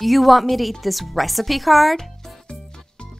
You want me to eat this recipe card?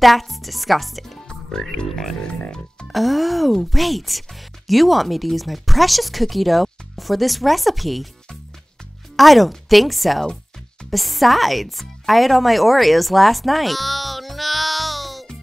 That's disgusting. Oh, wait. You want me to use my precious cookie dough for this recipe? I don't think so. Besides, I ate all my Oreos last night. Oh no!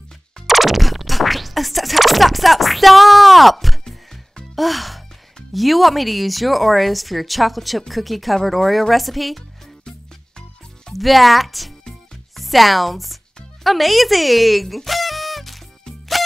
Stop, stop, stop, stop, stop! Ugh. You want me to use your Oreos for your chocolate chip cookie covered Oreo recipe? That sounds amazing!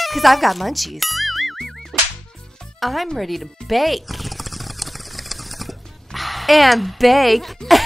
Because I've got munchies. I'm ready to bake. And bake.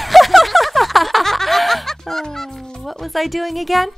Oh, what was I doing again?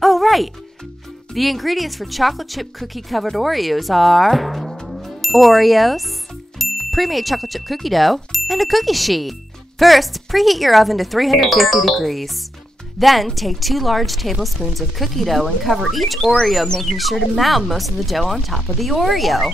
Oh, right. The ingredients for chocolate chip cookie covered Oreos are Oreos, pre made chocolate chip cookie dough, and a cookie sheet. First, preheat your oven to 350 degrees. Then, take two large tablespoons of cookie dough and cover each Oreo, making sure to mound most of the dough on top of the Oreo.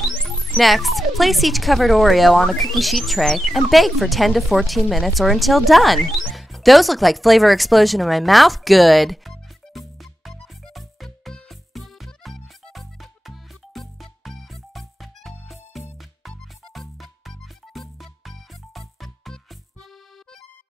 Next, place each covered Oreo on a cookie sheet tray and bake for 10 to 14 minutes or until done. Those look like flavor explosion in my mouth. Good.